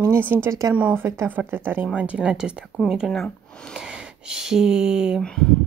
Mine, sincer, chiar m-au afectat foarte tare imaginile acestea cu Miruna și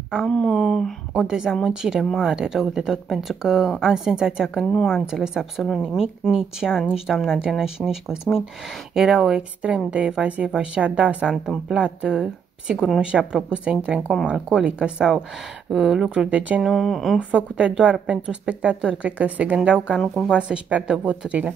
am uh, o dezamăgire mare, rău de tot, pentru că am senzația că nu a înțeles absolut nimic, nici ea, nici doamna Adriana și nici Cosmin. Erau extrem de evaziv așa, da, s-a întâmplat, uh, sigur nu și-a propus să intre în comă alcoolică sau uh, lucruri de genul făcute doar pentru spectatori. Cred că se gândeau ca nu cumva să-și piardă voturile.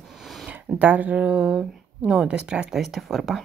Dar uh, nu despre asta este vorba.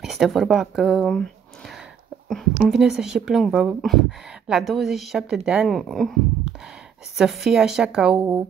Este vorba că îmi vine să și plâng, bă. La 27 de ani să fie așa ca o,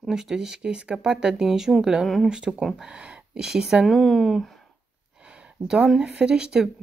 nu știu, zici că e scăpată din junglă, nu știu cum. Și să nu... Doamne ferește,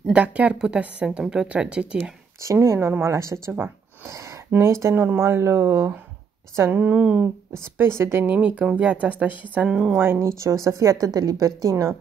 dar chiar putea să se întâmple o tragedie. Și nu e normal așa ceva. Nu este normal uh, să nu spese de nimic în viața asta și să nu ai nicio, să fii atât de libertină.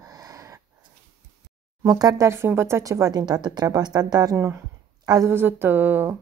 Măcar de-ar fi învățat ceva din toată treaba asta, dar nu. Ați văzut, uh,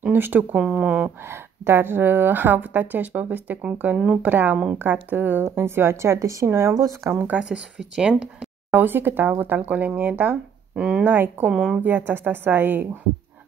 nu știu cum, uh, dar uh, a avut aceeași poveste cum că nu prea a mâncat uh, în ziua aceea, deși noi am văzut că a mâncase suficient. Auzi cât a avut alcoolemie, da? N-ai cum în viața asta să ai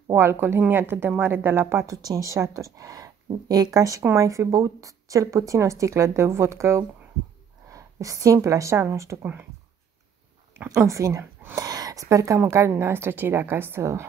o alcoolemie atât de mare de la 4-5 șaturi. E ca și cum ai fi băut cel puțin o sticlă de vodcă simplă, așa, nu știu cum. În fine, sper că măcar dumneavoastră cei de acasă,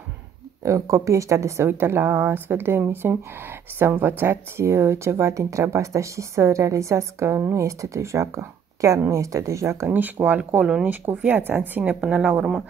ă, copiii ăștia de să uită la astfel de emisiuni, să învățați ă, ceva din treaba asta și să realizați că nu este de joacă. Chiar nu este de joacă, nici cu alcoolul, nici cu viața în sine până la urmă.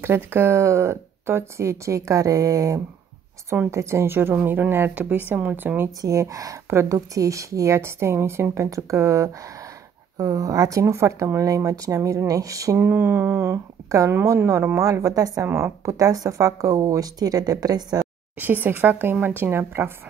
Cred că toți cei care sunteți în jurul Mirunei ar trebui să mulțumiți producției și acestei emisiuni pentru că uh, a ținut foarte mult la imaginea Mirunei și nu că în mod normal, vă dați seama, putea să facă o știre de presă și să-și facă imaginea praf.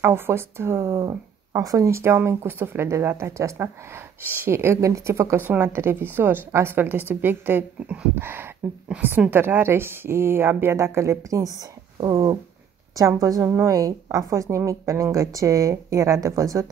Au fost uh, au fost niște oameni cu suflet de data aceasta și gândiți-vă că sunt la televizor, astfel de subiecte sunt rare și abia dacă le prins uh, ce am văzut noi a fost nimic pe lângă ce era de văzut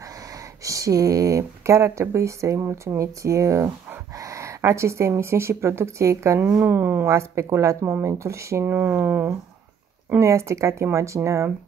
și chiar ar trebui să-i mulțumiți uh, aceste emisiuni și producției că nu a speculat momentul și nu, nu i-a stricat imaginea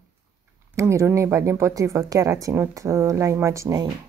Mirunei, ba din potrivă, chiar a ținut uh, la imaginea ei.